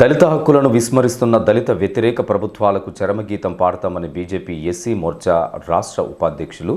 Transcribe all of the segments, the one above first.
దళిత హక్కులను విస్మరిస్తున్న దళిత వ్యతిరేక ప్రభుత్వాలకు చరమగీతం పాడతామని బీజేపీ ఎస్సీ మోర్చా రాష్ట్ర ఉపాధ్యక్షులు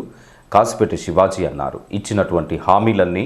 కాసిపేట శివాజీ అన్నారు. ఇచ్చినటువంటి హామీలన్నీ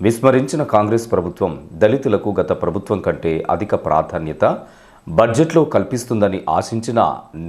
విస్మరించిన కాంగ్రెస్ ప్రభుత్వం దళితులకు గత ప్రభుత్వం కంటే అధిక ప్రాధాన్యత బడ్జెట్లో కల్పిస్తుందని ఆశించిన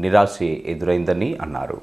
నిరాశే ఎదురైందని అన్నారు.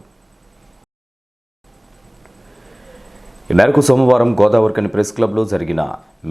ఈ మేరకు సోమవారం గోదావరికని ప్రెస్ క్లబ్లో జరిగిన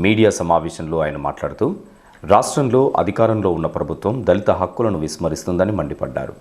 మీడియా సమావేశంలో ఆయన మాట్లాడుతూ రాష్ట్రంలో అధికారంలో ఉన్న ప్రభుత్వం దళిత హక్కులను విస్మరిస్తుందని మండిపడ్డారు.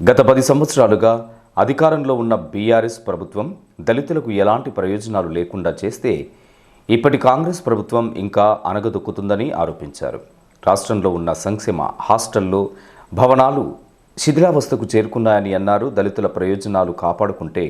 గత పది సంవత్సరాలుగా అధికారంలో ఉన్న బీఆర్ఎస్ ప్రభుత్వం దళితులకు ఎలాంటి ప్రయోజనాలు లేకుండా చేస్తే ఇప్పటి కాంగ్రెస్ ప్రభుత్వం ఇంకా అనగదొక్కుతుందని ఆరోపించారు. రాష్ట్రంలో ఉన్న సంక్షేమ హాస్టళ్ళు భవనాలు శిథిలావస్థకు చేరుకున్నాయని అన్నారు. దళితుల ప్రయోజనాలు కాపాడుకుంటే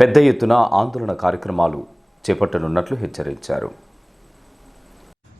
పెద్ద ఎత్తున ఆందోళన కార్యక్రమాలు చేపట్టనున్నట్లు హెచ్చరించారు.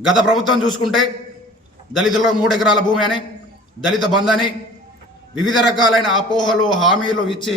గత ప్రభుత్వం చూసుకుంటే దళితులకు మూడు ఎకరాల భూమి అని దళిత బంధు అని వివిధ రకాలైన అపోహలు హామీలు ఇచ్చి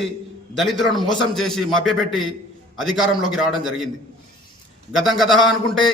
దళితులను మోసం చేసి మభ్యపెట్టి అధికారంలోకి రావడం జరిగింది. గతం గత అనుకుంటే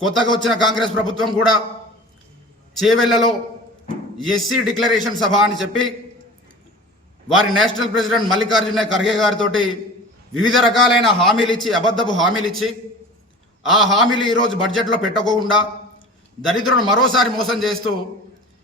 కొత్తగా వచ్చిన కాంగ్రెస్ ప్రభుత్వం కూడా చేవెళ్ళలో ఎస్సీ డిక్లరేషన్ సభ అని చెప్పి వారి నేషనల్ ప్రెసిడెంట్ మల్లికార్జున ఖర్గే గారితో వివిధ రకాలైన హామీలు ఇచ్చి అబద్ధపు హామీలు ఇచ్చి ఆ హామీలు ఈరోజు బడ్జెట్లో పెట్టకుండా దళితులను మరోసారి మోసం చేస్తూ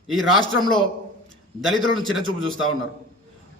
ఈ రాష్ట్రంలో దళితులను చిన్నచూపు చూస్తూ ఉన్నారు.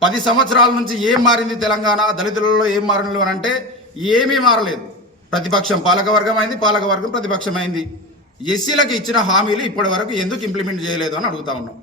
పది సంవత్సరాల నుంచి ఏం మారింది తెలంగాణ? దళితులలో ఏం మారలేదు అని అంటే ఏమీ మారలేదు. ప్రతిపక్షం పాలకవర్గం అయింది పాలకవర్గం ప్రతిపక్షమైంది. ఎస్సీలకు ఇచ్చిన హామీలు ఇప్పటి వరకు ఎందుకు ఇంప్లిమెంట్ చేయలేదు అని అడుగుతా ఉన్నాం.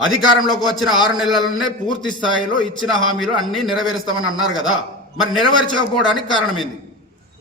అధికారంలోకి వచ్చిన ఆరు నెలలనే పూర్తి స్థాయిలో ఇచ్చిన హామీలు అన్నీ నెరవేరుస్తామని అన్నారు కదా. మరి నెరవేర్చకపోవడానికి కారణమేంది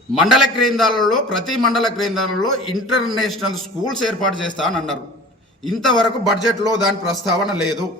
మండల కేంద్రాలలో ప్రతి మండల కేంద్రాలలో ఇంటర్నేషనల్ స్కూల్స్ ఏర్పాటు చేస్తా అని అన్నారు. ఇంతవరకు బడ్జెట్లో దాని ప్రస్తావన లేదు.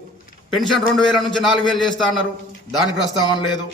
పెన్షన్ రెండు వేల నుంచి నాలుగు వేలు చేస్తా అన్నారు. దాని ప్రస్తావన లేదు.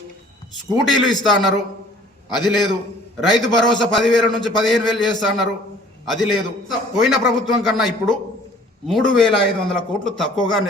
స్కూటీలు ఇస్తా అన్నారు. అది లేదు. రైతు భరోసా పదివేల నుంచి పదిహేను వేలు చేస్తా అన్నారు. అది లేదు. పోయిన ప్రభుత్వం కన్నా ఇప్పుడు మూడు వేల ఐదు వందల కోట్లు తక్కువగా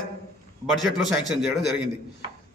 బడ్జెట్లో శాంక్షన్ చేయడం జరిగింది.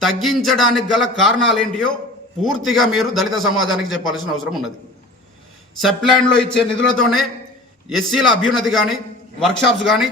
తగ్గించడానికి గల కారణాలు ఏంటియో పూర్తిగా మీరు దళిత సమాజానికి చెప్పాల్సిన అవసరం ఉన్నది. సెప్లాండ్లో ఇచ్చే నిధులతోనే ఎస్సీల అభ్యున్నతి కానీ వర్క్షాప్స్ కానీ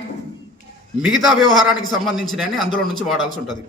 మిగతా వ్యవహారానికి సంబంధించినవి అందులో నుంచి వాడాల్సి ఉంటుంది.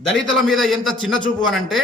దళితుల మీద ఎంత చిన్న చూపు అని అంటే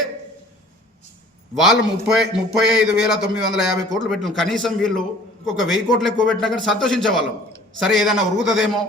వాళ్ళు ముప్పై ముప్పై ఐదు వేల తొమ్మిది వందల యాభై కోట్లు పెట్టిన కనీసం వీళ్ళు ఒక వెయ్యి కోట్లు ఎక్కువ పెట్టినా కానీ సంతోషించేవాళ్ళం సరే ఏదైనా ఉరుగుతుందేమో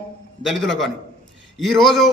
దళితులకు కానీ ఈరోజు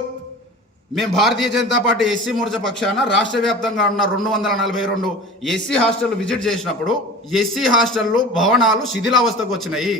మేము భారతీయ జనతా పార్టీ ఎస్సీ మోర్చా పక్షాన రాష్ట్ర వ్యాప్తంగా ఉన్న రెండు వందల నలభై రెండు ఎస్సీ హాస్టల్ విజిట్ చేసినప్పుడు ఎస్సీ హాస్టళ్ళు భవనాలు శిథిలావస్థకు వచ్చినాయి.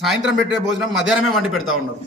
సాయంత్రం పెట్టే భోజనం మధ్యాహ్నమే వండి పెడతా ఉన్నారు.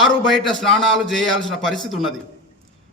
ఆరు బయట స్నానాలు చేయాల్సిన పరిస్థితి ఉన్నది.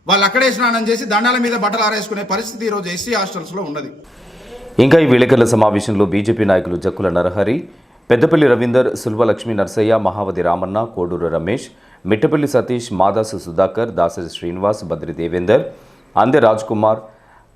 వాళ్ళు అక్కడే స్నానం చేసి దండాల మీద బట్టలు ఆరేసుకునే పరిస్థితి ఈరోజు ఎస్సీ హాస్టల్స్లో ఉన్నది. ఇంకా ఈ విలేకరుల సమావేశంలో బీజేపీ నాయకులు జక్కుల నరహరి పెద్దపల్లి రవీందర్ సుల్వలక్ష్మి నర్సయ్య మహావతి రామన్న కోడూరు రమేష్ మిట్టపల్లి సతీష్ మాదాసు సుధాకర్ దాసరి శ్రీనివాస్ బద్రి దేవేందర్ అందె రాజ్ కుమార్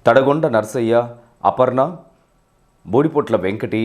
తడగొండ నర్సయ్య అపర్ణ బూడిపొట్ల వెంకటి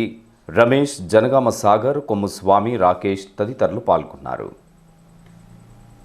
రమేష్ జనగామ సాగర్ కొమ్ముస్వామి రాకేష్ తదితరులు పాల్గొన్నారు.